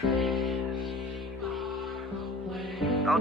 Don't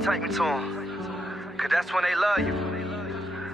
take me to them, cause that's when they love you.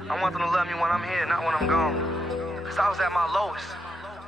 I want them to love me when I'm here, not when I'm gone. Cause I was at my lowest,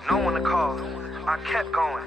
no one to call. I kept going.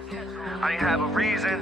I didn't have a reason,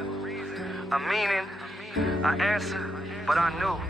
a meaning, an answer, but I knew.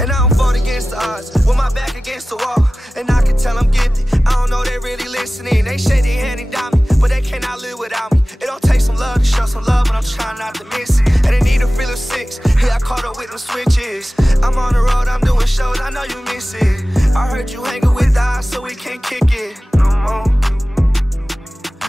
And I don't fought against the odds, with my back against the wall. And I can tell I'm gifted. I don't know they really listening. They shake their hand and doubt me, but they cannot live without me. It don't take some love to show some love, but I'm trying not to miss it. And they need a feel of six. Yeah, I caught up with them switches. I'm on the road, I'm doing shows, I know you miss it. I heard you hanging with odds, so we can't kick it no more.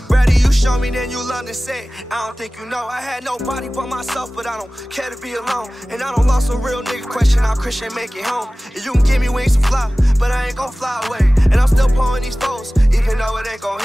Rather you show me than you love to say. I don't think you know. I had nobody but myself, but I don't care to be alone. And I don't lost a real nigga question how Christian make it home. And you can give me wings to fly, but I ain't gon' fly away. And I'm still pulling these foes, even though it ain't gon'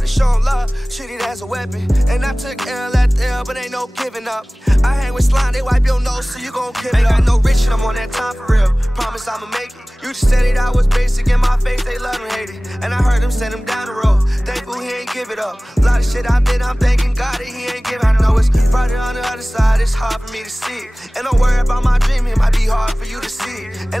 heal it. And it ain't hard to show 'em love, treat it as a weapon. And I took L at the L, but ain't no giving up. I hang with slime, they wipe your nose, so you gon' give it up. Ain't got no rich, and I'm on that time for real. Promise I'ma make it. You just said it, I was basic in my face, they love and hate it. And I heard him send him down the road. Thankful he ain't give it up. A lot of shit I did, I'm thanking God that he ain't give. I know it's brighter on the other side, it's hard for me to see it. And don't worry about my dream, it might be hard for you to see it. And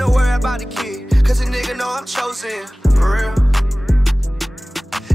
don't worry about the kid, cause a nigga know I'm chosen, for real.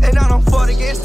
And I don't the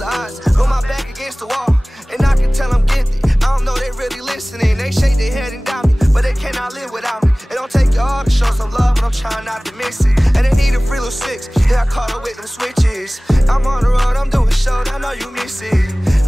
odds, put my back against the wall. And I can tell I'm gifted. I don't know they really listening. They shake their head and doubt me, but they cannot live without me. It don't take all to show some love, but I'm trying not to miss it. And they need a free little six. Yeah, I caught up with them switches. I'm on the road, I'm doing shows, I know you miss it.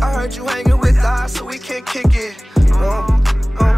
I heard you hanging with odds, so we can't kick it. Uh, uh.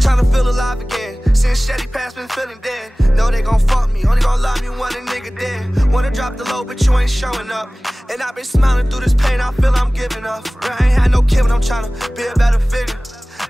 Trying to feel alive again. Since Shetty Pass been feeling dead. Know they gon' fuck me, only gon' love me when a nigga dead. Wanna drop the low, but you ain't showing up. And I've been smiling through this pain, I feel I'm giving up. I ain't had no kid, but I'm trying to be a better figure.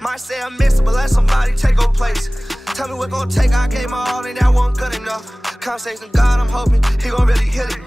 Might say I miss it, but let somebody take your place. Tell me what gon' take, I gave my all, and that wasn't good enough. Conversation, God, I'm hoping he gon' really heal it.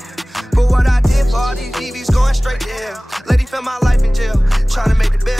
But what I did for all these DVs going straight to hell. Lady found my life in jail, trying to make the bail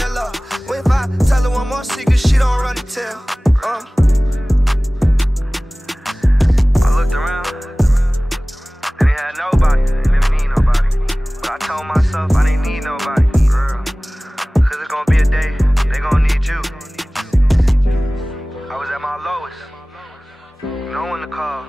lowest, no one to call.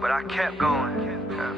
But I kept going. Yeah.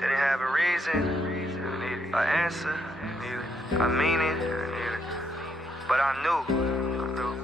Didn't have a reason, an answer, a meaning, but I knew, I knew.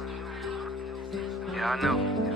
Yeah, I knew.